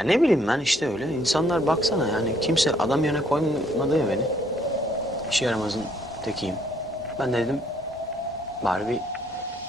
Ya ne bileyim ben işte öyle. İnsanlar baksana yani kimse adam yerine koymadı ya beni. İşe yaramazın tekiyim. Ben de dedim bari bir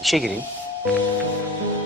işe gireyim.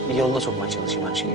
Bir yoluna sokmaya çalışayım her şeyi.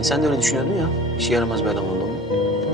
E sen de öyle düşünüyordun ya. İşe yaramaz bir adam olduğumu.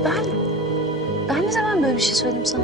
Ben, ben ne zaman böyle bir şey söyledim sana?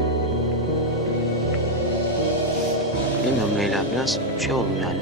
Bilmiyorum Leyla biraz şey oldum yani.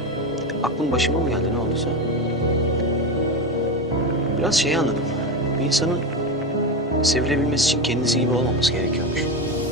Aklım başıma mı geldi ne olduysa. Biraz şeyi anladım. Bir insanın sevilebilmesi için kendisi gibi olmaması gerekiyormuş.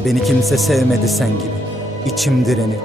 Beni kimse sevmedi sen gibi. İçim direnir.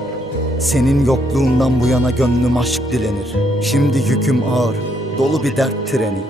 Senin yokluğundan bu yana gönlüm aşk dilenir. Şimdi yüküm ağır Dolu bir dert treni.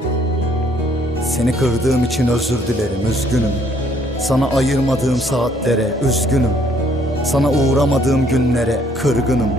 Seni kırdığım için özür dilerim üzgünüm. Sana ayırmadığım saatlere üzgünüm. Sana uğramadığım günlere kırgınım.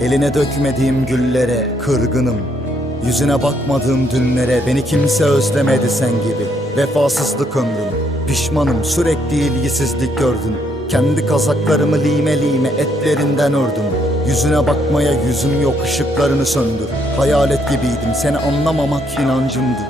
Eline dökmediğim güllere kırgınım Yüzüne bakmadığım dünlere beni kimse özlemedi sen gibi. Vefasızlık ömrüm. Pişmanım sürekli ilgisizlik gördün Kendi kazaklarımı lime lime etlerinden ördüm. Yüzüne bakmaya yüzüm yok ışıklarını söndür. Hayalet gibiydim seni anlamamak inancımdı.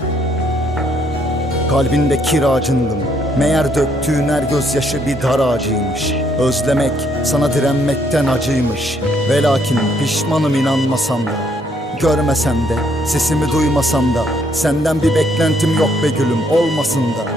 Kalbinde kiracındım Meğer döktüğün her gözyaşı bir dar ağacıymış. Özlemek sana direnmekten acıymış. Ve lakin pişmanım inanmasam da Görmesem de sesimi duymasam da Senden bir beklentim yok be gülüm olmasın da.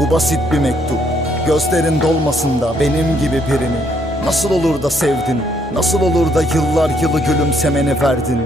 Bu basit bir mektup Gözlerin dolmasın da benim gibi birini. Nasıl olur da sevdin Nasıl olur da yıllar yılı gülümsemeni verdin?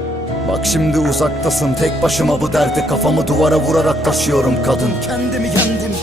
Bak şimdi uzaktasın tek başıma bu derdi Kafamı duvara vurarak taşıyorum kadın. Kendimi yendim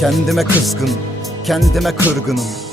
Kendime kızgın Kendime kırgınım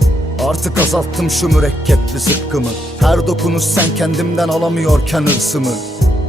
Artık azalttım şu mürekkepli zıkkımı. Her dokunuş sen kendimden alamıyorken hırsımı.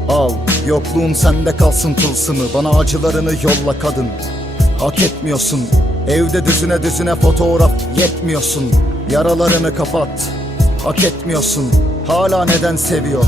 Al yokluğun sende kalsın tılsımı. Bana acılarını yolla kadın. Hak etmiyorsun. Evde düzüne düzüne fotoğraf yetmiyorsun. Yaralarını kapat. Hak etmiyorsun. Hala neden seviyor?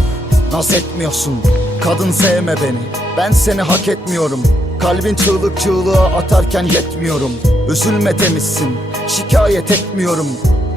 Naz etmiyorsun. Kadın sevme beni. Ben seni hak etmiyorum. Kalbin çığlık çığlığa atarken yetmiyorum. Üzülme demişsin. Şikayet etmiyorum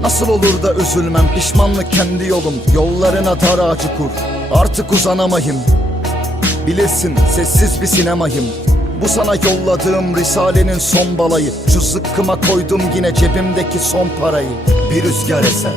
Nasıl olur da üzülmem? Pişmanlık kendi yolum. Yollarına dar ağacı kur. Artık uzanamayım. Bilirsin sessiz bir sinemayım. Bu sana yolladığım risalenin son balayı. Şu zıkkıma koydum yine cebimdeki son parayı. Bir rüzgar eser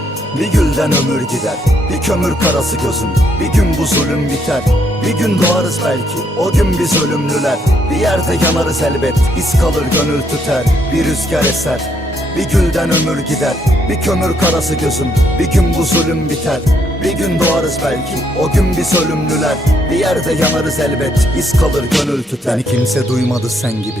Bir gülden ömür gider. Bir kömür karası gözüm Bir gün bu zulüm biter. Bir gün doğarız belki O gün biz ölümlüler. Bir yerde yanarız elbet İz kalır gönül tüter. Bir rüzgar eser bir gülden ömür gider Bir kömür karası gözüm. Bir gün bu zulüm biter Bir gün doğarız belki. O gün biz ölümlüler Bir yerde yanarız elbet. İz kalır gönül tüter. Beni kimse duymadı sen gibi.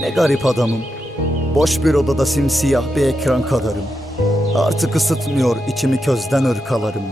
Ne garip adamım. Boş bir odada simsiyah bir ekran kadarım. Artık ısıtmıyor içimi közden ırkalarım.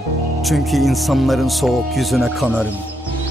Çünkü insanların soğuk yüzüne kanarım.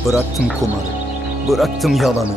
Bıraktım kumarı Bıraktım yalanı.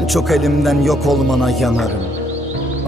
En çok elimden yok olmana yanarım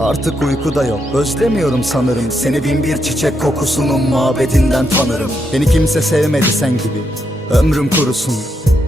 Artık uyku da yok. Özlemiyorum sanırım. Seni bin bir çiçek kokusunun mabedinden tanırım. Beni kimse sevmedi sen gibi. Ömrüm kurusun.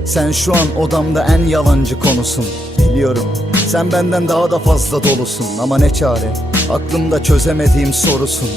Sen şu an odamda en yalancı konusun. Biliyorum Sen benden daha da fazla dolusun. Ama ne çare? Aklımda çözemediğim sorusun.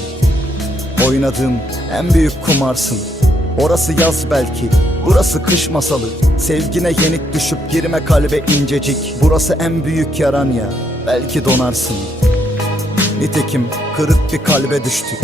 Oynadığım en büyük kumarsın. Orası yaz belki Burası kış masalı. Sevgine yenik düşüp girme kalbe incecik. Burası en büyük yaran ya Belki donarsın Nitekim kırık bir kalbe düştük.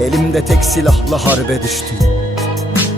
Elimde tek silahla harbe düştüm.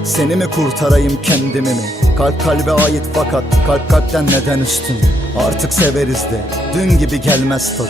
Seni mi kurtarayım kendimi mi? Kalp kalbe ait fakat kalp kalpten neden üstün? Artık severiz de dün gibi gelmez tadı.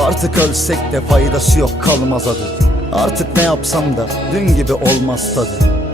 Artık ölsek de faydası yok kalmaz adı. Artık ne yapsam da dün gibi olmaz tadı.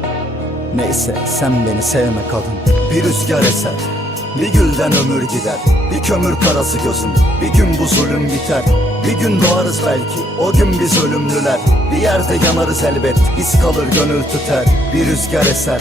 Neyse sen beni sevme kadın. Bir rüzgar eser Bir gülden ömür gider Bir kömür karası gözüm. Bir gün bu zulüm biter Bir gün doğarız belki. O gün biz ölümlüler Bir yerde yanarız elbet. İz kalır gönül tüter Bir rüzgar eser.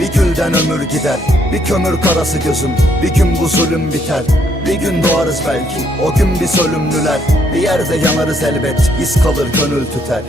Bir gülden ömür gider Bir kömür karası gözüm. Bir gün bu zulüm biter bir gün doğarız belki. O gün biz ölümlüler Bir yerde yanarız elbet. İz kalır gönül tüter